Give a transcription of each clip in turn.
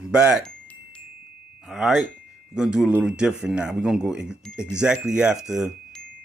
I'm back. All right. We're going to do a little different now. We're going to go ex- exactly after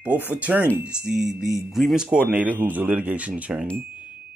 both attorneys the, the grievance coordinator, who's a litigation attorney,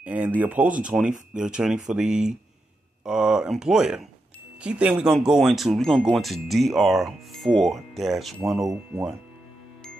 and the opposing attorney, the attorney for the uh, employer. Key thing we're going to go into, we're going to go into DR 4 101.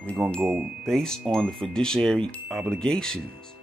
We're going to go based on the fiduciary obligations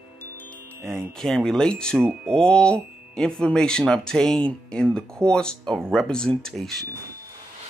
and can relate to all information obtained in the course of representation.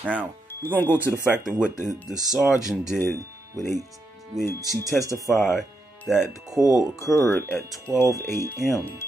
Now, we're going to go to the fact of what the, the sergeant did when she testified that the call occurred at 12 a.m.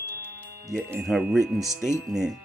Yet in her written statement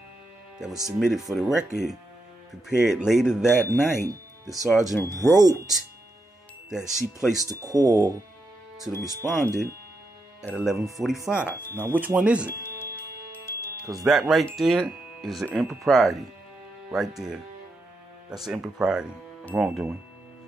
that was submitted for the record, prepared later that night, the sergeant wrote that she placed the call to the respondent at 11:45. Now, which one is it? Because that right there is an impropriety, right there. That's an impropriety, wrongdoing,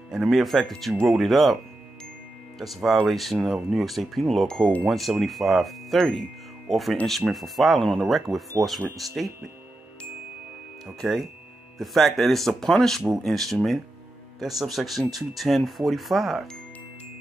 and the mere fact that you wrote it up, that's a violation of New York State Penal Law Code 17530, offering instrument for filing on the record with false written statement. Okay, the fact that it's a punishable instrument, that's subsection 21045,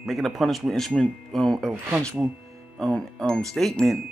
making a punishable instrument, um, a punishable um, um, statement,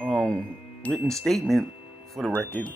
um, written statement for the record,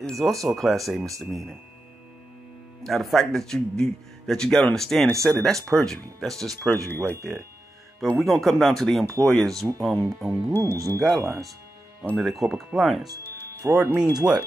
is also a Class A misdemeanor. Now, the fact that you, you that you got to understand and said it, that's perjury. That's just perjury right there. But we're gonna come down to the employer's um, um, rules and guidelines under the corporate compliance. Fraud means what?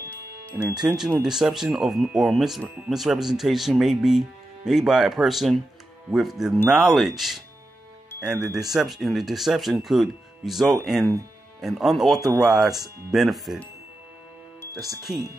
An intentional deception of or mis- misrepresentation may be made by a person with the knowledge and the deception. And the deception could result in an unauthorized benefit. That's the key.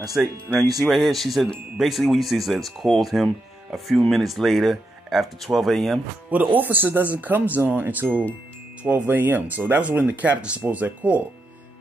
I say now you see right here. She said basically what you see says called him a few minutes later after 12 a.m. Well, the officer doesn't comes on until 12 a.m. So that's when the captain supposed to call.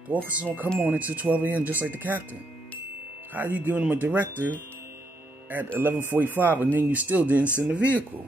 The officer don't come on until 12 a.m. just like the captain. How are you giving him a directive at 11:45 and then you still didn't send the vehicle?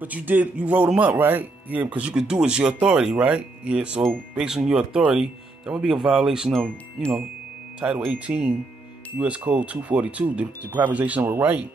But you did. You wrote them up, right? Yeah, because you could do it's your authority, right? Yeah. So based on your authority, that would be a violation of you know Title 18, U.S. Code 242, the deprivation of a right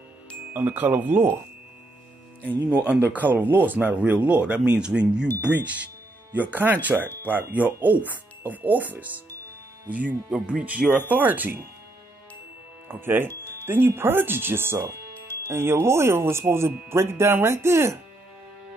under color of law. And you know, under color of law, it's not a real law. That means when you breach your contract by your oath of office, you breach your authority. Okay? Then you perjured yourself. And your lawyer was supposed to break it down right there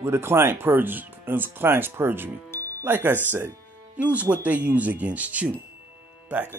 with a client client's perjury. Like I said, use what they use against you. Back